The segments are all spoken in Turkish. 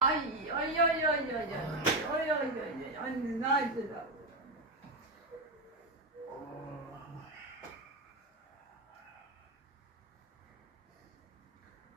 Ay ay ay ay ay ay ay ay ay ay anne nerede lan?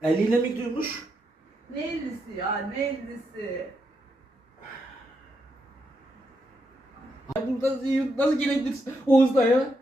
Eliyle mi gidiyormuş? Ne ellisi ya ne ellisi? Ay burada nasıl gelebilirsin o hızla ya?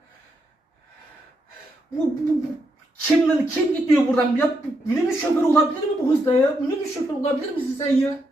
Bu, bu, bu kim lan kim gidiyor buradan ya? Minibüs şoförü olabilir mi bu hızda ya? Minibüs şoförü olabilir misin sen ya?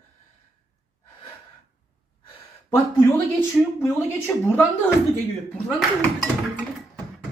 Bak bu yola geçiyor, bu yola geçiyor. Buradan da hızlı geliyor. Buradan da hızlı geliyor.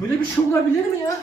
Böyle bir şey olabilir mi ya?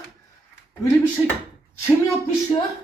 Böyle bir şey kim yapmış ya?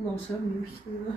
Allah'ım sen bilirsin ya.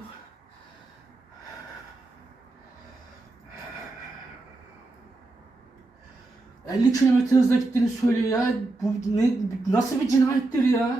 ...50 kilometre hızla gittiğini söylüyor ya. Bu ne, nasıl bir cinayettir ya?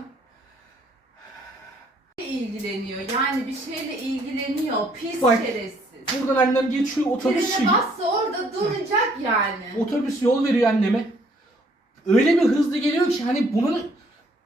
ilgileniyor yani bir şeyle ilgileniyor pis Bak. şerefsiz. Buradan annem geçiyor otobüs Frene bassa orada duracak yani. Otobüs yol veriyor anneme. Öyle bir hızlı geliyor ki hani bunun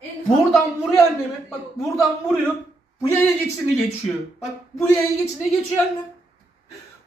En ufak buradan bir vuruyor şey anneme. yok. Bak buradan vuruyor. Bu yaya geçtiğini geçiyor. Bak bu yaya geçtiğini geçiyor annem.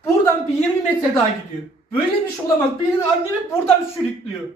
Buradan bir 20 metre daha gidiyor. Böyle bir şey olamaz. Benim annemi buradan sürüklüyor.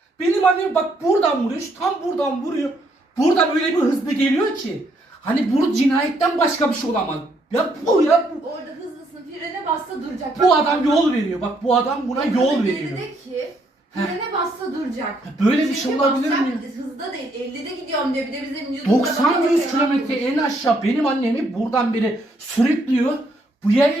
Benim annem bak buradan vuruyor. Tam buradan vuruyor. Buradan öyle bir hızlı geliyor ki. Hani bu cinayetten başka bir şey olamaz. Ya bu ya bu. Orada hızlısın frene bassa duracak. Bu adam yol veriyor. Bak bu adam buna yol veriyor. geride ki frene bassa duracak. Böyle bir şey Frene olabilir basacak, mi? Hızda değil 50'de gidiyorum diyor bir de bizim YouTube'da 90-100 kilometre en aşağı benim annemi buradan biri sürüklüyor. Bu yaya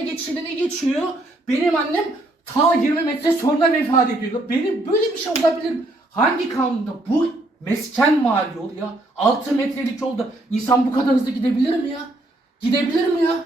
geçidine geçiyor. Benim annem ta 20 metre sonra vefat ediyor. Benim böyle bir şey olabilir mi? Hangi kanunda? Bu mesken mahalle yol ya. 6 metrelik yolda insan bu kadar hızlı gidebilir mi ya? Gidebilir mi ya?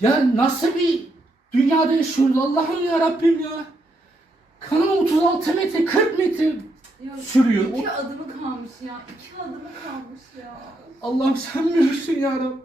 Ya nasıl bir dünyada yaşıyoruz Allah'ım ya Rabbim ya. Kanım 36 metre 40 metre Ya, sürüyor. İki adımı kalmış ya. iki adımı kalmış ya. Allah'ım sen bilirsin ya Rabbi.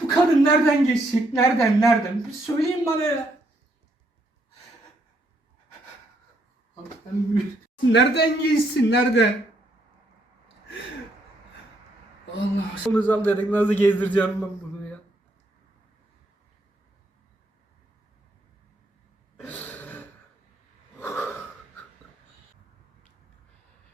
Bu kadın nereden geçecek? Nereden? Nereden? Bir söyleyin bana ya. Nereden geçsin? Nereden? Allah Onu sal dedik nasıl gezdireceğim ben bunu ya.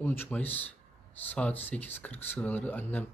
...13 Mayıs saat 8.40 sıraları annem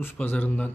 Rus pazarından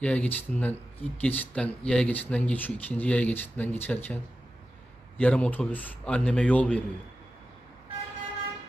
yaya geçitinden ilk geçitten yaya geçitinden geçiyor ikinci yaya geçitinden geçerken yarım otobüs anneme yol veriyor.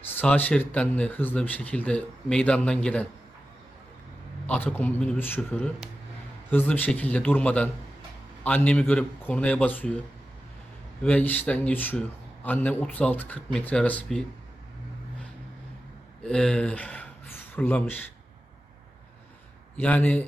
Sağ şeritten de hızlı bir şekilde meydandan gelen Atakom minibüs şoförü hızlı bir şekilde durmadan annemi görüp kornaya basıyor ve işten geçiyor. Annem 36-40 metre arası bir eee, fırlamış. Yani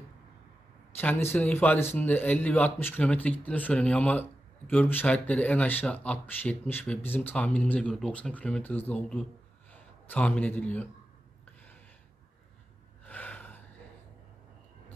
kendisinin ifadesinde 50 ve 60 kilometre gittiğini söyleniyor ama görgü şahitleri en aşağı 60-70 ve bizim tahminimize göre 90 kilometre hızlı olduğu tahmin ediliyor.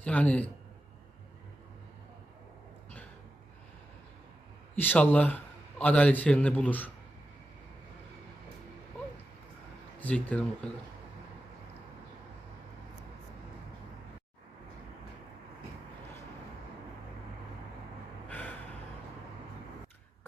Yani inşallah adalet yerini bulur. Diyeceklerim bu kadar.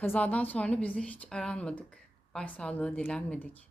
Kazadan sonra bizi hiç aranmadık. Başsağlığı dilenmedik.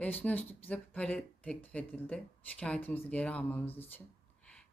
Ve üstüne üstlük bize para teklif edildi. Şikayetimizi geri almamız için.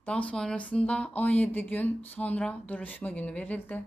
Daha sonrasında 17 gün sonra duruşma günü verildi.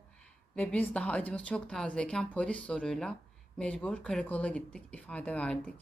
Ve biz daha acımız çok tazeyken polis zoruyla mecbur karakola gittik, ifade verdik.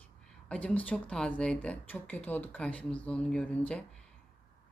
Acımız çok tazeydi. Çok kötü olduk karşımızda onu görünce.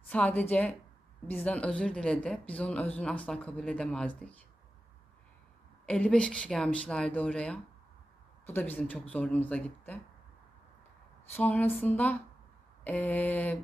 Sadece bizden özür diledi. Biz onun özrünü asla kabul edemezdik. 55 kişi gelmişlerdi oraya. Bu da bizim çok zorumuza gitti. Sonrasında eee,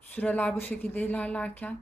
süreler bu şekilde ilerlerken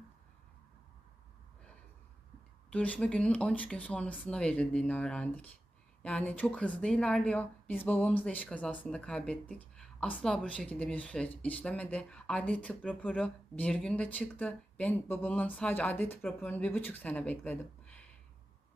duruşma gününün 13 gün sonrasında verildiğini öğrendik. Yani çok hızlı ilerliyor. Biz babamızı da iş kazasında kaybettik. Asla bu şekilde bir süreç işlemedi. Adli tıp raporu bir günde çıktı. Ben babamın sadece adli tıp raporunu bir buçuk sene bekledim.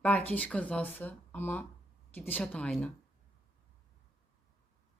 Belki iş kazası ama gidişat aynı.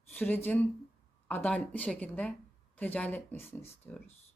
sürecin adaletli şekilde tecelli etmesini istiyoruz.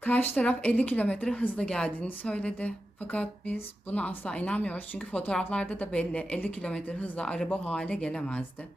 Karşı taraf 50 kilometre hızla geldiğini söyledi. Fakat biz buna asla inanmıyoruz. Çünkü fotoğraflarda da belli 50 kilometre hızla araba hale gelemezdi.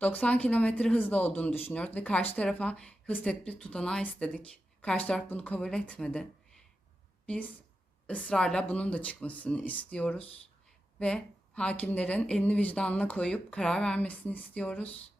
90 kilometre hızla olduğunu düşünüyoruz ve karşı tarafa hız tedbir tutanağı istedik. Karşı taraf bunu kabul etmedi. Biz ısrarla bunun da çıkmasını istiyoruz ve hakimlerin elini vicdanına koyup karar vermesini istiyoruz.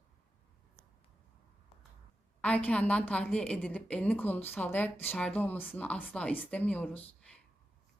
Erkenden tahliye edilip elini kolunu sallayarak dışarıda olmasını asla istemiyoruz.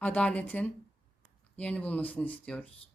Adaletin yerini bulmasını istiyoruz.